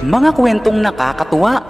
Mga kwentong nakakatuwa,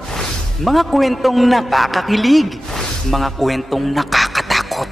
mga kwentong nakakakilig, mga kwentong nakakatakot,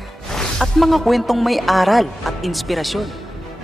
at mga kwentong may aral at inspirasyon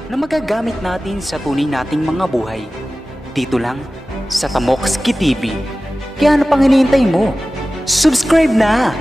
na magagamit natin sa tunay nating mga buhay. Dito lang sa Tamokski TV. Kaya ano pang hinihintay mo? Subscribe na!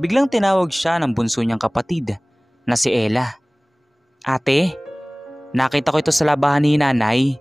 Biglang tinawag siya ng bunso niyang kapatid na si Ella. Ate, nakita ko ito sa labahan ni nanay.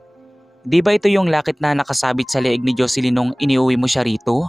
Di ba ito yung lakit na nakasabit sa leeg ni Jocelyn nung iniuwi mo siya rito?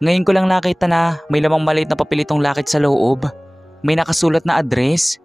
Ngayon ko lang nakita na may lamang maliit na papelitong lakit sa loob. May nakasulat na address.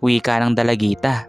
Wika ng dalagita.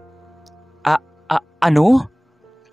A, a ano?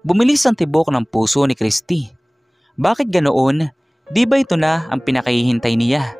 Bumilis ang tibok ng puso ni Christy. Bakit ganoon? Di ba ito na ang pinakahihintay niya?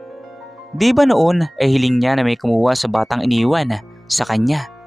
Di ba noon ay hiling niya na may kumuha sa batang iniwan sa kanya?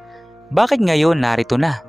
Bakit ngayon narito na?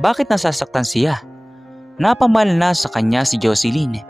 Bakit nasasaktan siya? Napamahal na sa kanya si Jocelyn.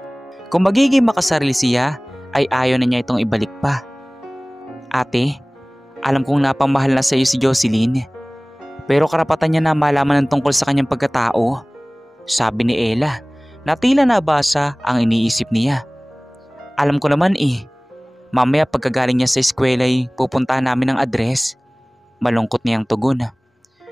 Kung magiging makasarili siya, ay ayaw na niya itong ibalik pa. Ate, alam kong napamahal na sa iyo si Jocelyn. Pero karapatan niya na malaman ng tungkol sa kanyang pagkatao. Sabi ni Ella na tila nabasa ang iniisip niya. Alam ko naman eh, Mamaya pagkagaling niya sa eskwela ay pupuntahan namin ng address. Malungkot niyang tugon.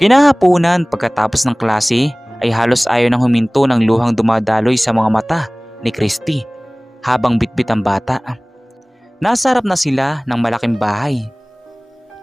Kinahaponan pagkatapos ng klase ay halos ayaw nang huminto ng luhang dumadaloy sa mga mata ni Christy habang bitbit ang bata. Nasa harap na sila ng malaking bahay.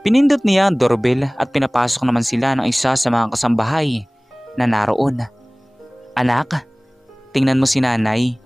Pinindot niya ang doorbell at pinapasok naman sila ng isa sa mga kasambahay na naroon. Anak, tingnan mo si nanay.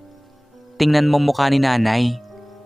Tingnan mo mukha ni nanay.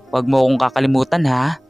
Huwag mo akong kakalimutan ha.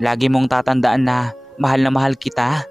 Lagi mong tatandaan na mahal na mahal kita.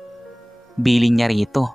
Biling niya rito.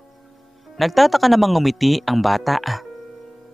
Nagtataka namang ngumiti ang bata.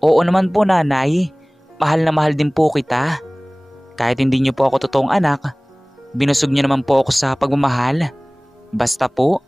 Oo naman po nanay, mahal na mahal din po kita. Kahit hindi niyo po ako totoong anak, binusog niyo naman po ako sa pagmamahal. Basta po,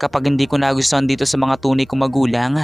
kapag hindi ko nagustuhan dito sa mga tunay kong magulang,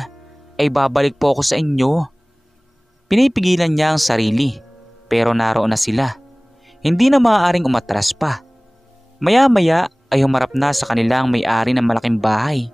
ay babalik po ako sa inyo. Pinipigilan niya ang sarili, pero naroon na sila. Hindi na maaaring umatras pa. Maya-maya ay humarap na sa kanilang may-ari ng malaking bahay.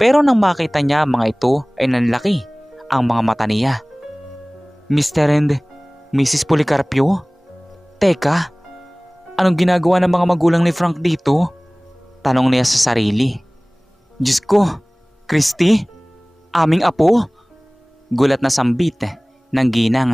Pero nang makita niya mga ito ay nanlaki ang mga mata niya. Mr. and Mrs. Policarpio? Teka, anong ginagawa ng mga magulang ni Frank dito? Tanong niya sa sarili. Diyos ko, Christy? Aming apo? Gulat na sambit ng ginang.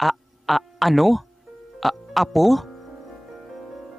A, a ano? Apo?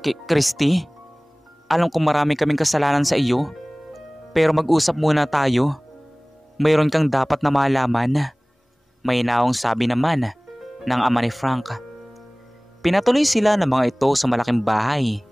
K- Christy, alam kong marami kaming kasalanan sa iyo. Pero mag-usap muna tayo. Mayroon kang dapat na malaman. May naong sabi naman ng ama ni Frank. Pinatuloy sila ng mga ito sa malaking bahay.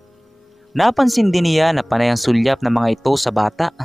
Napansin din niya na panay ang sulyap ng mga ito sa bata.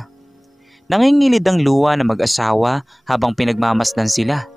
Nangingilid ang luwa ng mag-asawa habang pinagmamasdan sila.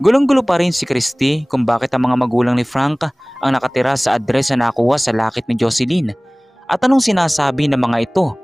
Gulong-gulo pa rin si Christy kung bakit ang mga magulang ni Frank ang nakatira sa address na nakuha sa lakit ni Jocelyn at anong sinasabi ng mga ito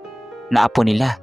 na apo nila.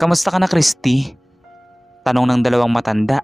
Kamusta ka na Christy? Tanong ng dalawang matanda.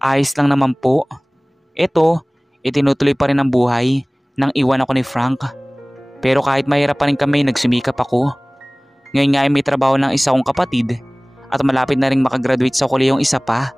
Ayos lang naman po. Ito, itinutuloy pa rin ang buhay nang iwan ako ni Frank. Pero kahit mahirap pa rin kami, nagsumikap ako. Ngayon nga ay may trabaho ng isa kong kapatid at malapit na rin makagraduate sa kuliyong isa pa.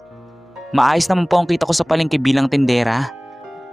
Maayos naman po ang kita ko sa palengke bilang tindera.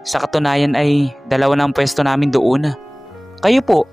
Sa katunayan ay dalawa na ang pwesto namin doon. Kayo po,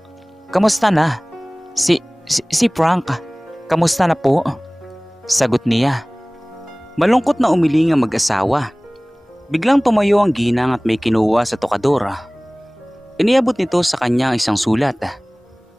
kamusta na? Si, si, si Frank, kamusta na po? Sagot niya. Malungkot na umiling ang mag-asawa. Biglang tumayo ang ginang at may kinuha sa tokador. Iniabot nito sa kanya isang sulat.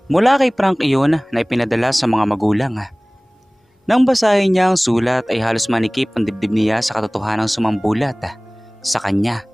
Mula kay Frank iyon na ipinadala sa mga magulang. Nang basahin niya ang sulat ay halos manikip ang dibdib niya sa katotohanan ng sumambulat sa kanya.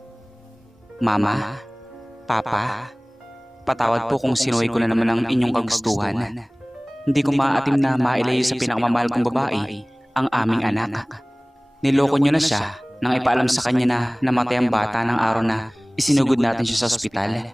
Mama, Papa, patawad po kung sinuwi ko na naman ang inyong kagustuhan. Hindi ko maatim na mailayo sa pinakamamahal kong babae, ang aming anak. Niloko niyo na siya nang ipaalam sa kanya na namatay ang bata ng araw na isinugod natin siya sa ospital.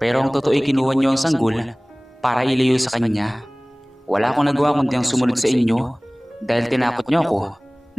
Pero ang totoo ay kinuha niyo ang sanggol para ilayo sa kanya. Wala akong nagawa kundi ang sumunod sa inyo dahil tinapot niyo ako,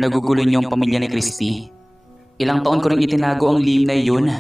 nagugulo niyo ang pamilya ni Christy. Ilang taon ko rin itinago ang lihim na iyon,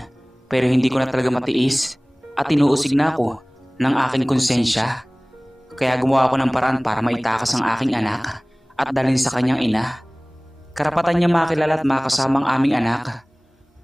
pero hindi ko na talaga matiis at tinuusig na ako ng aking konsensya. Kaya gumawa ako ng paraan para maitakas ang aking anak at dalhin sa kanyang ina. Karapatan niya makilala at makasama ang aming anak.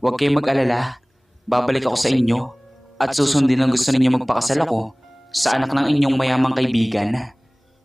Huwag kayong mag-alala. Babalik ako sa inyo at susundin ang gusto ninyo magpakasal ako sa anak ng inyong mayamang kaibigan.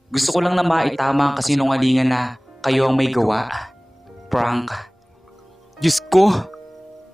Gusto ko lang na maitama ang kasinungalingan na kayo ang may gawa. Prank. Diyos ko!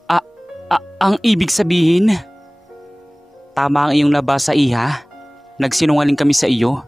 A, a, ang ibig sabihin? Tama ang iyong nabasa iha. Nagsinungaling kami sa iyo.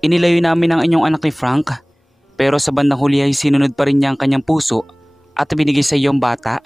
Inilayo namin ang inyong anak ni Frank. Pero sa bandang huli ay sinunod pa rin niya ang kanyang puso at binigay sa iyong bata.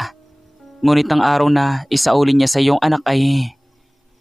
Ngunit ang araw na isaulin niya sa iyong anak ay...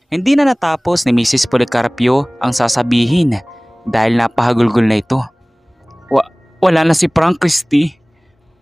Hindi na natapos ni Mrs. Policarpio ang sasabihin dahil napahagulgol na ito. Wa wala na si Frank Christie.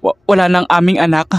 Wa wala na ang aming anak.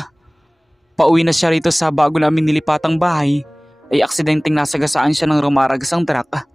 Pauwi na siya rito sa bago namin nilipatang bahay ay aksidenteng nasagasaan siya ng rumaragasang truck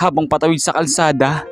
habang patawid sa kalsada.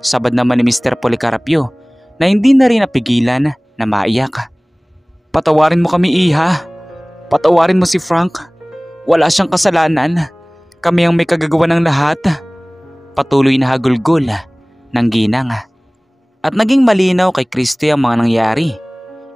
Sabad naman ni Mr. Policarpio na hindi na rin napigilan na maiyak. Patawarin mo kami iha. Patawarin mo si Frank. Wala siyang kasalanan. Kami ang may kagagawa ng lahat. Patuloy na hagulgol ng ginang. At naging malinaw kay Christy ang mga nangyari.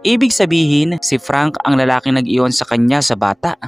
Ibig sabihin, si Frank ang lalaking nag-iwan sa kanya sa bata.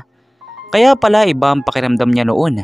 Kaya pala iba ang pakiramdam niya noon.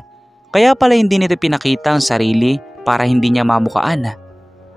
Kaya pala hindi nito pinakita ang sarili para hindi niya mamukaan.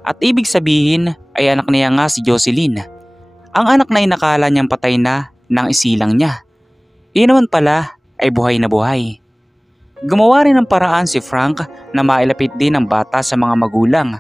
At ibig sabihin ay anak niya nga si Jocelyn. Ang anak na inakala niyang patay na nang isilang niya. Iyon naman pala ay buhay na buhay. Gumawa rin ng paraan si Frank na mailapit din ang bata sa mga magulang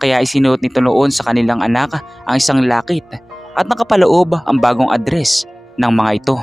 kaya isinuot nito noon sa kanilang anak ang isang lakit at nakapaloob ang bagong address ng mga ito.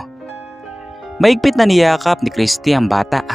Maigpit na niyakap ni Christy ang bata.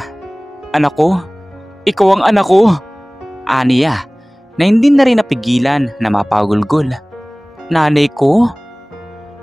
Anak ko, ikaw ang anak ko. Aniya na hindi na rin napigilan na mapagulgol. Nanay ko?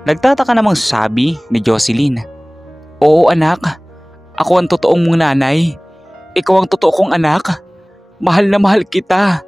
Nagtataka namang sabi ni Jocelyn. Oo anak, ako ang totoong mong nanay. Ikaw ang totoo kong anak. Mahal na mahal kita.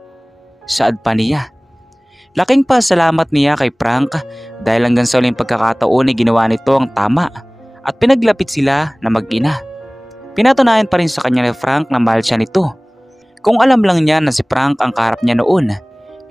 Saad pa niya. Laking pasalamat niya kay Frank dahil hanggang sa uling pagkakataon ay ginawa nito ang tama at pinaglapit sila na mag-ina. Pinatunayan pa rin sa kanya ni Frank na mahal siya nito. Kung alam lang niya na si Frank ang karap niya noon,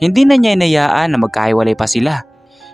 hindi na niya inayaan na magkahiwalay pa sila.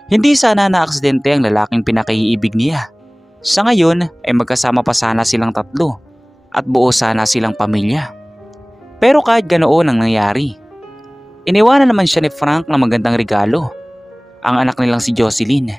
Hindi sana na-aksidente ang lalaking pinakaiibig niya. Sa ngayon ay magkasama pa sana silang tatlo at buo sana silang pamilya. Pero kahit ganoon ang nangyari, iniwanan naman siya ni Frank ng magandang regalo, ang anak nilang si Jocelyn.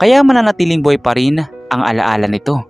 Kaya mananatiling boy pa rin ang alaala nito.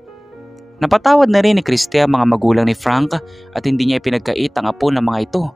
Napatawad na rin ni Christy ang mga magulang ni Frank at hindi niya ipinagkait ang apo ng mga ito.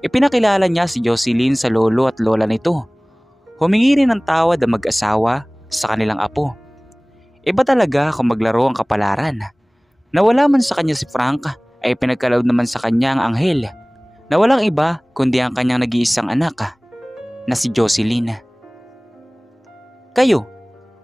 Ipinakilala niya si Jocelyn sa lolo at lola nito. Humingi rin ng tawad ang mag-asawa sa kanilang apo. Iba talaga kung maglaro ang kapalaran. Nawala man sa kanya si Frank ay pinagkalawd naman sa kanya ang anghel na walang iba kundi ang kanyang nag-iisang anak na si Jocelyn. Kayo,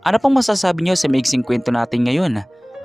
ano pang masasabi niyo sa maiksing kwento natin ngayon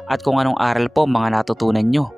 at kung anong aral po mga natutunan nyo?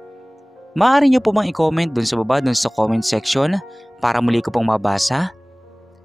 Maaari nyo po bang i-comment dun sa baba dun sa comment section para muli ko pong mabasa?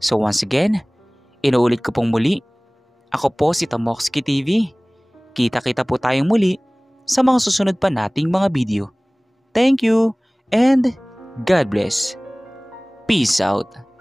So once again, inuulit ko pong muli. Ako po si Tamoxki TV. Kita-kita po tayong muli sa mga susunod pa nating mga video. Thank you and God bless. Peace out.